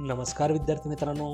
नमस्कार विद्यार्थी मित्रांनो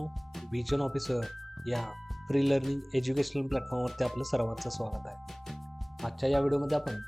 विजन ऑफिसर या फ्री लर्निंग एज्युकेशनल प्लॅटफॉर्मवरती आपलं सर्वांचं स्वागत आहे. आजच्या या व्हिडिओमध्ये आपण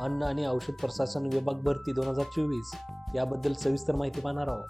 अन्न आणि औषध प्रशासन विभाग भरती दोन हजार चोवीस याबद्दल सविस्तर माहिती पाहणार आहोत.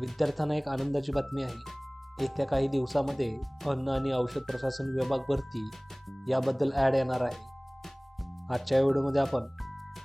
विद्यार्थ्यांना एक आनंदाची बातमी आहे येत्या काही दिवसामध्ये अन्न आणि औषध प्रशासन विभाग भरती याबद्दल ॲड येणार आहे. आजच्या या व्हिडिओमध्ये आपण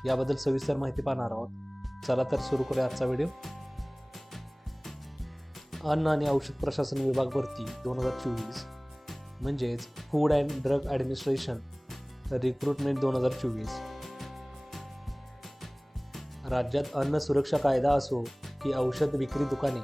याबद्दल सविस्तर माहिती पाहणार आहोत. चला तर सुरू करूया आजचा व्हिडिओ. अन्न आणि औषध प्रशासन विभाग भरती दोन हजार चोवीस. म्हणजेच food and drug administration recruitment दोन हजार चोवीस. राज्यात अन्न सुरक्षा कायदा असो की औषध विक्री दुकाने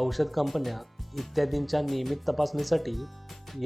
औषध कंपन्या इत्यादींच्या नियमित तपासणीसाठी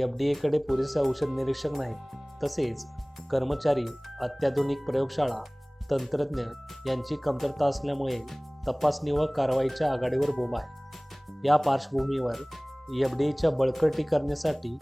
एफ डी एकडे पुरेसे औषध निरीक्षक नाहीत. तसेच कर्मचारी अत्याधुनिक प्रयोगशाळा तंत्रज्ञ यांची कमतरता असल्यामुळे तपासणी व कारवाईच्या आघाडीवर बोंब आहे. या पार्श्वभूमीवर एफ डी एच्या बळकटीकरणासाठी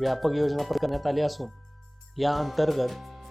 व्यापक योजना करण्यात आली असून या अंतर्गत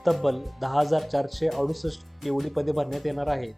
तब्बल दहा हजार चारशे अडुसष्ट एवढी पदे भरण्यात येणार आहेत.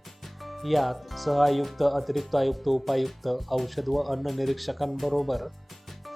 यात सहआयुक्त अतिरिक्त आयुक्त उपायुक्त औषध व अन्न निरीक्षकांबरोबर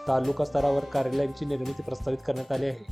तालुका स्तरावर कार्यालयांची निर्मिती प्रस्तावित करण्यात आली आहे.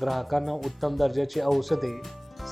ग्राहकांना उत्तम दर्जाची औषधे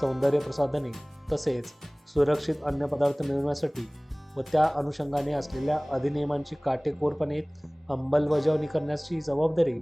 सौंदर्य प्रसाधने तसेच सुरक्षित अन्नपदार्थ मिळवण्यासाठी व त्या अनुषंगाने असलेल्या अधिनियमांची काटेकोरपणे अंमलबजावणी करण्याची जबाबदारी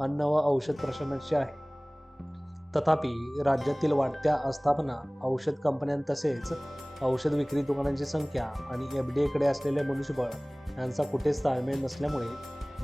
अन्न व औषध प्रशासनाची आहे. तथापि राज्यातील वाढत्या आस्थापना औषध कंपन्यां तसेच औषध विक्री दुकानांची संख्या आणि एफ डी एकडे असलेले मनुष्यबळ यांचा कुठेच ताळमेळ नसल्यामुळे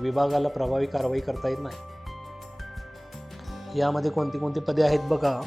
विभागाला प्रभावी कारवाई करता येत नाही. यामध्ये कोणती कोणती पदे आहेत बघा.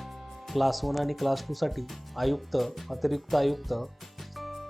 क्लास वन आणि क्लास टूसाठी आयुक्त अतिरिक्त आयुक्त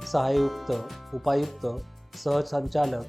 सहायुक्त उपायुक्त सहसंचालक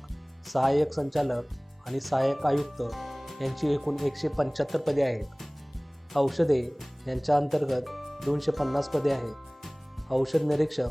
सहाय्यक संचालक आणि सहाय्यक आयुक्त यांची एकूण एकशे पंच्याहत्तर पदे आहेत. औषधे यांच्या अंतर्गत दोनशे पन्नास पदे आहेत. औषध निरीक्षक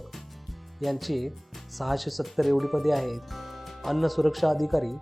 यांची सहाशे सत्तर एवढी पदे आहेत. अन्न सुरक्षा अधिकारी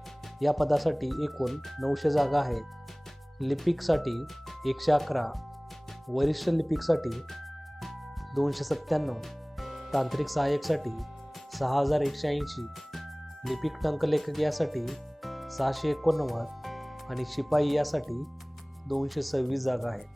या पदासाठी एकूण नऊशे जागा आहेत. लिपिकसाठी एकशे अकरा वरिष्ठ लिपिकसाठी दोनशे सत्त्याण्णव तांत्रिक सहाय्यकसाठी सहा हजार एकशे ऐंशी लिपिक टंकलेखक यासाठी सहाशे एकोणनव्वद आणि शिपाई यासाठी दोनशे सव्वीस जागा आहेत.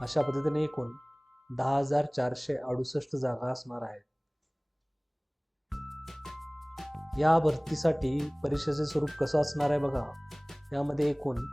अशा पद्धतीने एकूण दहा हजार चारशे अडुसष्ट जागा असणार आहेत. या भरतीसाठी परीक्षेचे स्वरूप कसं असणार आहे बघा. यामध्ये एकूण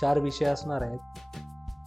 चार विषय असणार आहेत.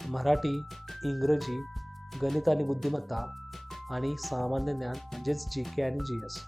मराठी इंग्रजी गणित आणि बुद्धिमत्ता. आणि सामान्य ज्ञान म्हणजेच जी के आणि जी एस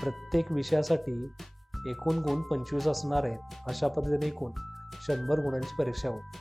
प्रत्येक विषयासाठी एकूण गुण पंचवीस असणार आहेत अशा पद्धतीने एकूण शंभर गुणांची परीक्षा होईल.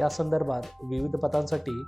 या संदर्भात विविध पदांसाठी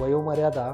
वयोमर्यादा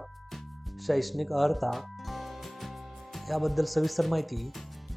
शैक्षणिक अर्हता याबद्दल सविस्तर माहिती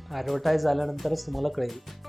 ॲडव्हर्टाईज झाल्यानंतरच तुम्हाला कळेल.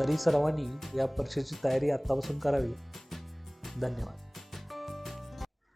तरी सर्वांनी या परीक्षेची तयारी आत्तापासून करावी. धन्यवाद.